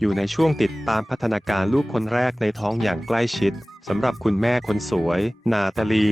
อยู่ในช่วงติดตามพัฒนาการลูกคนแรกในท้องอย่างใกล้ชิดสำหรับคุณแม่คนสวย นาตาลี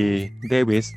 เดวิส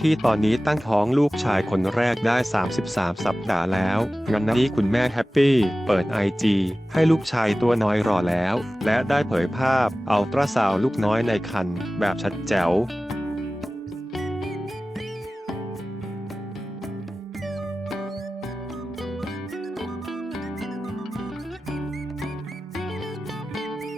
ที่ตอนนี้ตั้งท้องลูกชายคนแรกได้ 33 สัปดาห์แล้ว งันนี้คุณแม่แฮปปี้เปิดไอจีให้ลูกชายตัวน้อยรอแล้ว และได้เผยภาพอัลตราซาวลูกน้อยในครรภ์แบบชัดแจ๋ว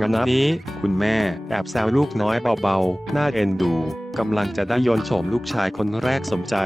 งานนี้ คุณแม่แอบแซวลูกน้อยเบาๆ น่าเอ็นดู กำลังจะได้โยนโฉมลูกชายคนแรกสมใจ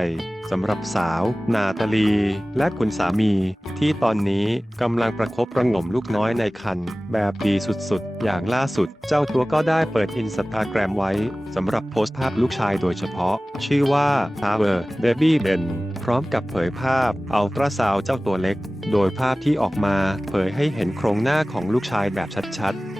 สำหรับสาว นาตาลี และคุณสามี ที่ตอนนี้กำลังประคบประหงมลูกน้อยในคัน แบบดีสุดๆ อย่างล่าสุด เจ้าตัวก็ได้เปิดอินสตาแกรมไว้สำหรับโพสต์ภาพลูกชายโดยเฉพาะ ชื่อว่า Tower Baby Ben พร้อมกับเผยภาพอัลตราซาวด์เจ้าตัวเล็ก โดยภาพที่ออกมาเผยให้เห็นโครงหน้าของลูกชายแบบชัดๆ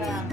ต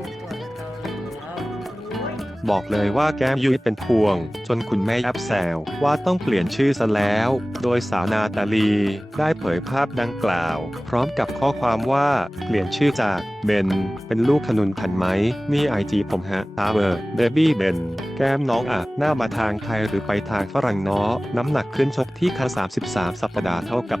บอกเลยว่าแก้มยุ้ยเป็นพวง จนคุณแม่แอบแซวว่าต้องเปลี่ยนชื่อซะแล้ว โดยสาวนาตาลี ได้เผยภาพดังกล่าว พร้อมกับข้อความว่าเปลี่ยนชื่อจากเบนเป็นลูกขนุนพันไหม นี่ไอจีผมฮะทาเวอร์เบบี้เบนแก้มน้องอะหน้ามาทางไทยหรือไปทางฝรั่งเนาะน้ำหนักขึ้นชกที่คัน33 สัปดาห์เท่ากับ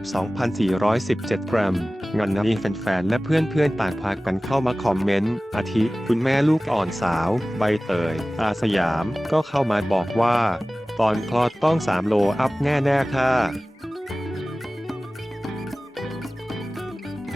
2,417 กรัมงานนี้แฟนๆและเพื่อนๆต่างพากันเข้ามาคอมเมนต์อาทิคุณแม่ลูกอ่อนสาว ใบเตยอาสยามก็เข้ามาบอกว่า ตอนคลอดต้อง 3 โลอัพแน่ๆค่ะ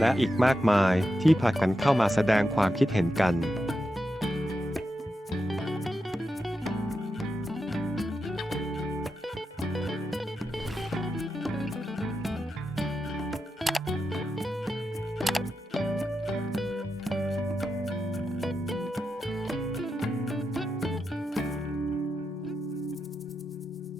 และอีกมากมายที่ผัดกันเข้ามาแสดงความคิดเห็นกัน